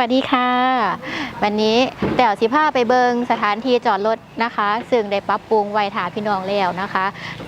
วัสดีค่ะ วันนี้แต่วสิพาไปเบิงสถานที่จอดรถนะคะ ซึ่งได้ปรับปรุงไว้ถาพี่น้องแล้วนะคะ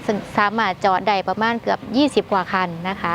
ซึ่งสามารถจอดได้ประมาณเกือบ 20 กว่าคันนะคะ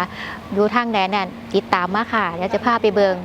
ดูทางแดนนั่นติดตามมาค่ะเดี๋ยวจะพาไปเบิง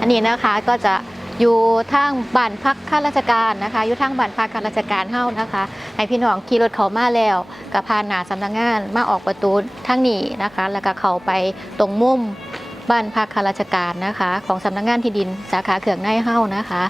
อันนี้นะคะก็จะอยู่ทางบ้านพักข้าราชการนะคะ อยู่ทางบ้านพักข้าราชการเฮ้านะคะ ให้พี่น้องขี่รถเขามาแล้วกับพานหนาสำนักงานมาออกประตูทางนี้นะคะ แล้วก็เข้าไปตรงมุม บ้านพักข้าราชการนะคะ ของสำนักงานที่ดินสาขาเขื่องในเฮ้านะคะ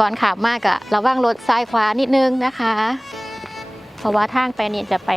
ก่อนขับมากอะระวังรถซ้ายขวานิดนึงนะคะ เพราะว่าทางไปนี่จะไป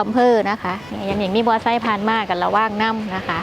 อำเภอนะคะเนี่ยอย่างนี้มีบอไซค์ผ่านมากกันระว่างน้ำนะคะ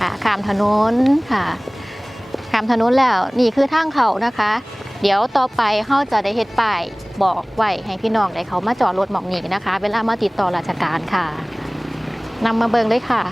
ค่ะข้ามถนนค่ะข้ามถนนแล้วนี่คือทางเขานะคะ เดี๋ยวต่อไปเขาจะได้เฮ็ดป้ายบอกไว้ให้พี่น้องได้เขามาจอดรถหมองนี้นะคะ เวลามาติดต่อราชการค่ะนำมาเบิงเลยค่ะ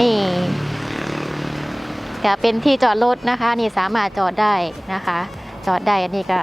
นี่ก็เป็นที่จอดรถนะคะ นี่สามารถจอดได้นะคะ จอดได้อันนี้ก็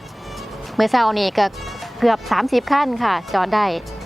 เมื่อเช้านี่ก็เกือบ 30ขั้นค่ะ จอดได้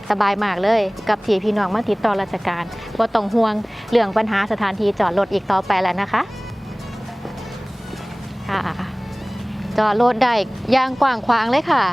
สบายมากเลย กับที่พี่น้องมาติดต่อราชการว่าต้องห่วงเรื่องปัญหาสถานที่จอดรถอีกต่อไปแล้วนะคะค่ะจอดรถได้ย่างกว้างขวางเลยค่ะ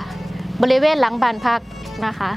บริเวณหลังบ้านพักนะคะ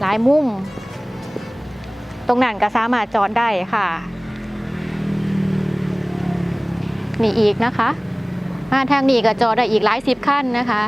หลายมุม ตรงนั้นก็สามารถจอดได้ค่ะ มีอีกนะคะ มาทางนี้ก็จอดได้อีกหลายสิบขั้นนะคะ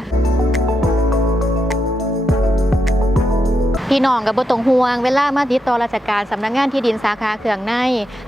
พี่น้องกับบตรงห่วง เวลามาติดต่อราชการสำนักงานที่ดินสาขาเขื่องใน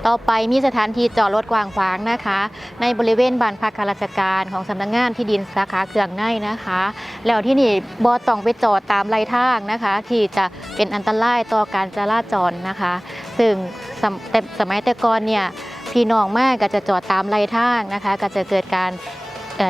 ต่อไปมีสถานที่จอดรถกว้างขวางนะคะ ในบริเวณบ้านพักข้าราชการของสำนักงานที่ดินสาขาเขื่องในนะคะ แล้วที่นี่บอต้องไปจอดตามไรทางนะคะ ที่จะเป็นอันตรายต่อการจราจรนะคะ ซึ่งสมแต่สมัยแต่ก่อนเนี่ยพี่น้องมากก็จะจอดตามไรทางนะคะ ก็จะเกิดการ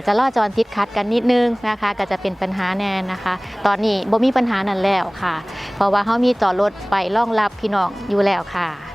จะล่อจราจรติดคัดกันนิดนึงนะคะ ก็จะเป็นปัญหาแน่นะคะ ตอนนี้บ่มีปัญหานั้นแล้วค่ะ เพราะว่าเขามีจอดรถไปรองรับพี่น้องอยู่แล้วค่ะ